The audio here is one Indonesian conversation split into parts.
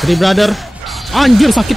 Three brother. Anjir sakit.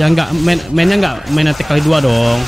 Ya nggak main mainnya nggak main attack kali dua dong.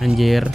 Anjir.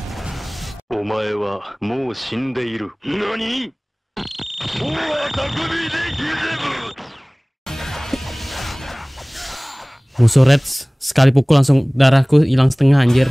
Omae wa mou shindeiru. Nani? Musuh Reds sekali pukul langsung darahku hilang setengah anjir.